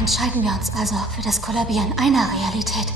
Entscheiden wir uns also für das Kollabieren einer Realität.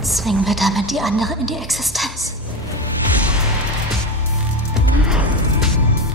Zwingen wir damit die andere in die Existenz.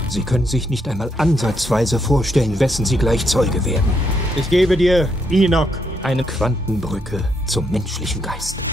Sie können sich nicht einmal ansatzweise vorstellen, wessen Sie gleich Zeuge werden. Ich gebe dir Enoch. Eine Quantenbrücke zum menschlichen Geist.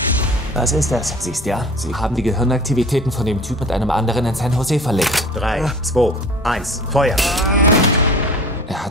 Was ist das? Siehst ja, Sie haben die Gehirnaktivitäten von dem Typ mit einem anderen in San Jose verlegt. Drei, zwei, eins, Feuer.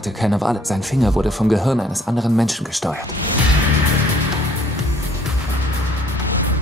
Hatte keine Wahl. Sein Finger wurde vom Gehirn eines anderen Menschen gesteuert.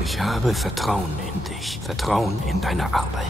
Ich habe Vertrauen in dich, Vertrauen in deine Arbeit.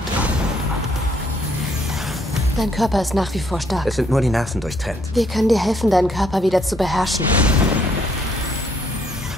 Dein Körper ist nach wie vor stark. Es sind nur die Nerven durchtrennt. Wir können dir helfen, deinen Körper wieder zu beherrschen.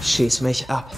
Schieß mich ab.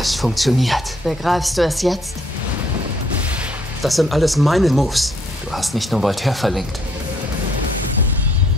Es funktioniert. Begreifst du es jetzt? Das sind alles meine Moves. Du hast nicht nur Voltaire verlinkt.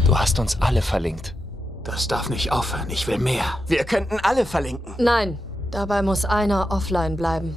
Du hast uns alle verlinkt. Das darf nicht aufhören, ich will mehr. Wir könnten alle verlinken. Nein, dabei muss einer offline bleiben.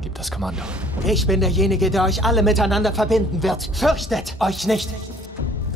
Gib das Kommando. Ich bin derjenige, der euch alle miteinander verbinden wird. Fürchtet euch nicht.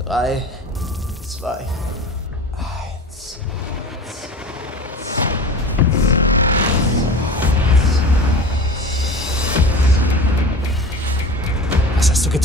Drei, zwei,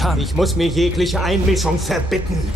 Getan? Ich muss mir jegliche Einmischung verbitten.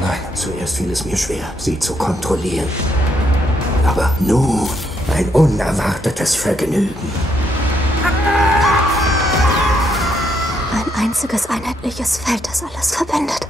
Nein, zuerst fiel es mir schwer, sie zu kontrollieren. Aber nun ein unerwartetes Vergnügen. Ein einziges einheitliches Feld, das alles verbindet.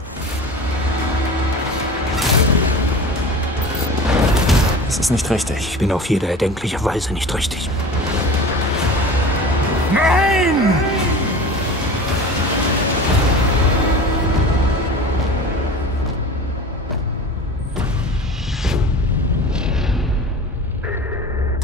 Das ist nicht richtig. Ich bin auf jede erdenkliche Weise nicht richtig.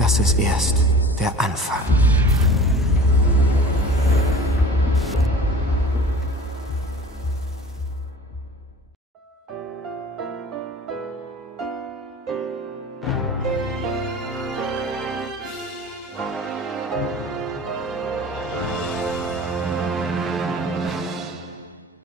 Das ist erst der Anfang.